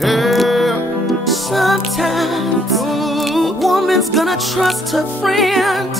Yeah. Sometimes a woman's gonna trust her friend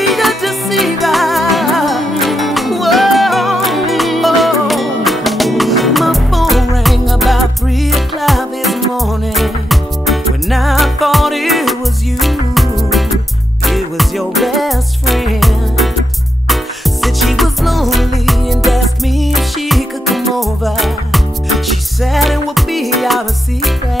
She said it would be out a secret,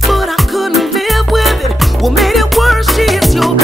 but I couldn't live with it. What made it worse? She is your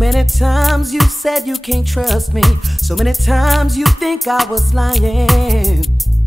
many times you said you can't trust me. So many times you think I was lying.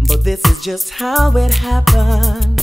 But this is just how it happened.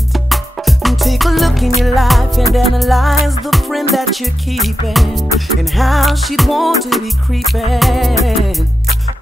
Take a look in your life and analyze the friend that you're keeping and how she'd want to be creeping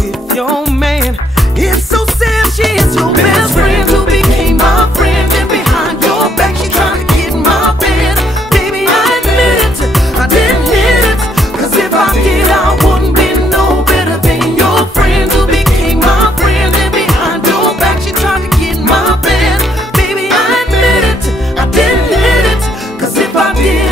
with your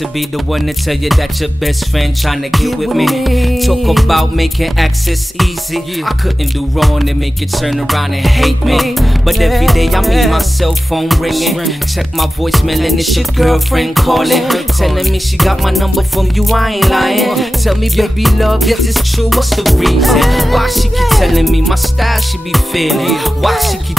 to be the one to tell you that your best friend trying to get with me. Talk about making access easy. I couldn't do wrong and make you turn around and hate me. But every day I mean my cell phone ringing. Check my voicemail and it's your girlfriend calling. Telling me she got my number from you, I ain't lying. Tell me, baby, love, is it's true? What's the reason? Why she keep telling me my style she be feeling? Why she keep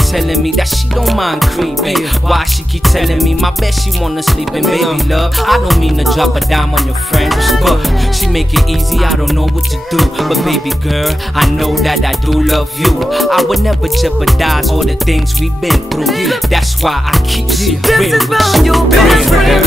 telling me that she don't mind creeping? Why she keep telling me my bed she wanna sleep in? Baby, love, I don't mean to drop a dime on your friend, but she make it easy. I don't know what to do, but baby girl, I know that I do love you. I would never jeopardize all the things we've been through. That's why I keep it This real is with about you. your best Real friend